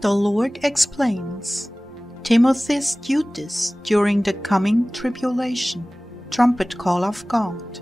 The Lord explains Timothy's duties during the coming tribulation. Trumpet call of God.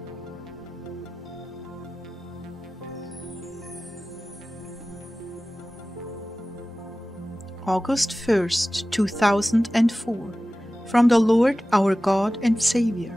August 1st, 2004. From the Lord our God and Savior.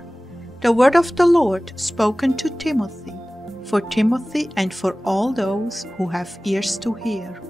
The word of the Lord spoken to Timothy, for Timothy and for all those who have ears to hear.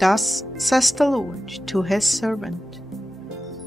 Thus says the Lord to his servant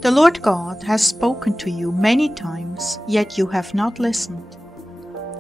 The Lord God has spoken to you many times, yet you have not listened.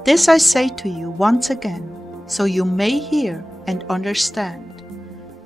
This I say to you once again, so you may hear and understand.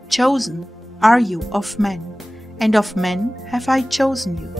Chosen are you of men, and of men have I chosen you.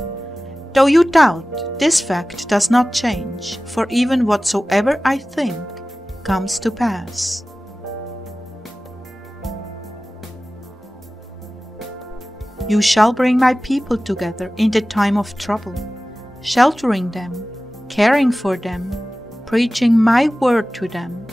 Though you doubt, this fact does not change, for even whatsoever I think comes to pass. You shall bring my people together in the time of trouble, sheltering them, caring for them, preaching my word to them,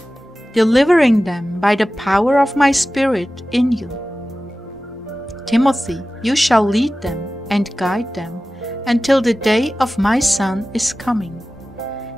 delivering them by the power of my Spirit in you. Timothy, you shall lead them and guide them until the day of my Son is coming.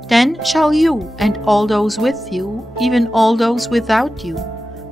Then shall you and all those with you, even all those without you,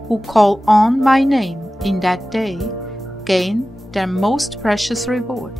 who call on my name in that day, gain their most precious reward,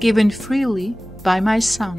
given freely by my Son.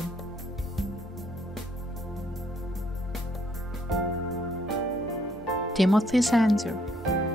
Timothy's answer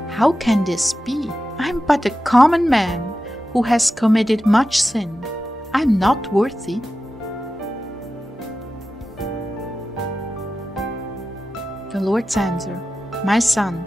How can this be? I am but a common man who has committed much sin. I am not worthy. The Lord's answer My son,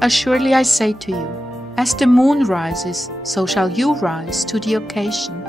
assuredly I say to you, as the moon rises, so shall you rise to the occasion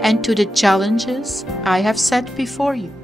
and to the challenges I have set before you.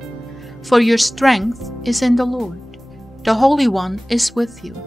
For your strength is in the Lord. The Holy One is with you.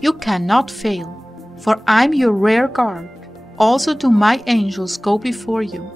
You cannot fail, for I'm your rear guard. Also do my angels go before you.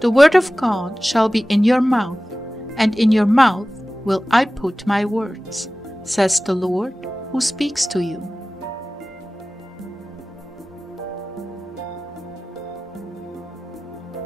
The word of God shall be in your mouth, and in your mouth will I put my words, says the Lord who speaks to you.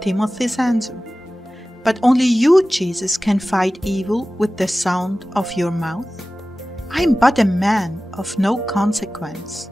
Timothy's answer. But only you, Jesus, can fight evil with the sound of your mouth. I am but a man of no consequence.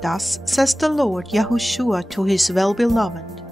Thus says the Lord Yahushua to his well beloved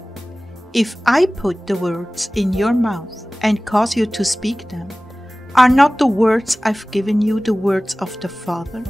If I put the words in your mouth and cause you to speak them, are not the words I've given you the words of the Father?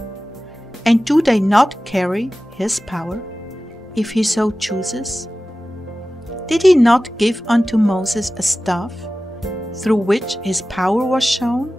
And do they not carry his power? If he so chooses? Did he not give unto Moses a staff, through which his power was shown?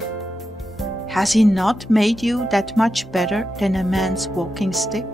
Has he not made you that much better than a man's walking stick?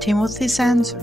Timothy's answer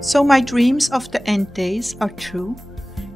So my dreams of the end days are true.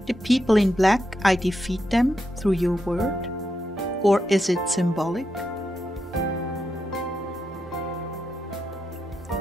The people in black, I defeat them through your word or is it symbolic?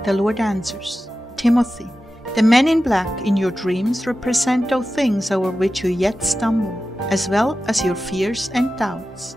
The Lord answers Timothy, the men in black in your dreams represent those things over which you yet stumble, as well as your fears and doubts,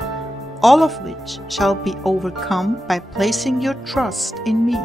all of which shall be overcome by placing your trust in me.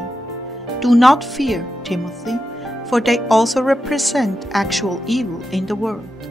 Do not fear, Timothy, for they also represent actual evil in the world,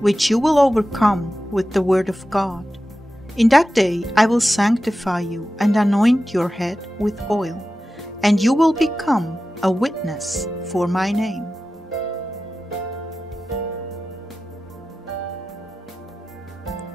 which you will overcome with the word of God. In that day I will sanctify you and anoint your head with oil, and you will become a witness for my name.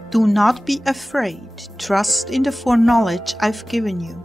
Do not be afraid, trust in the foreknowledge I've given you.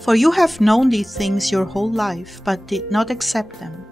For you have known these things your whole life, but did not accept them.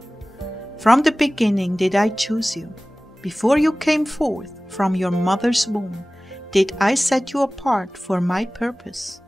From the beginning did I choose you, before you came forth from your mother's womb did I set you apart for my purpose?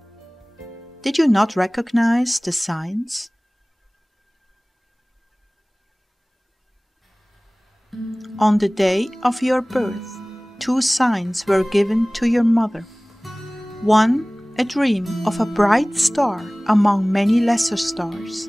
Did you not recognize the signs? On the day of your birth, two signs were given to your mother. One, a dream of a bright star among many lesser stars,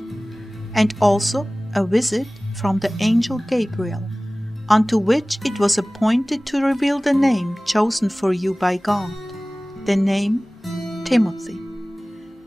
and also a visit from the angel Gabriel, unto which it was appointed to reveal the name chosen for you by God, the name Timothy,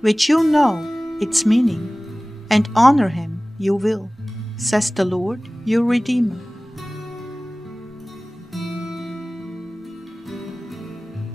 which you know its meaning, and honor him you will, says the Lord your Redeemer.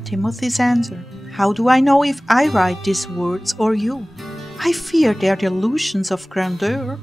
Timothy's answer How do I know if I write these words or you? I fear they are delusions of grandeur.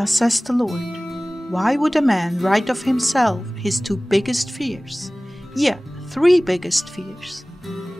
Thus says the Lord Why would a man write of himself his two biggest fears? Yea, three biggest fears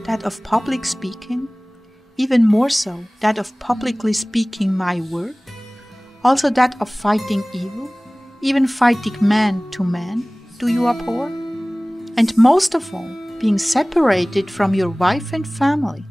that of public speaking, even more so that of publicly speaking my word, also that of fighting evil, even fighting man to man, do you abhor? And most of all, being separated from your wife and family.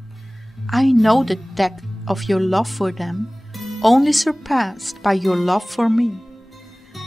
I know the depth of your love for them, only surpassed by your love for me.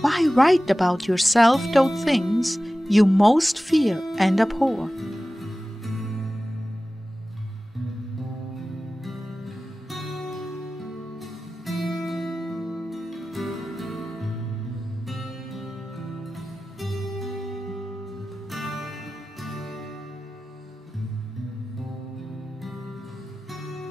Why write about yourself those things you most fear and abhor?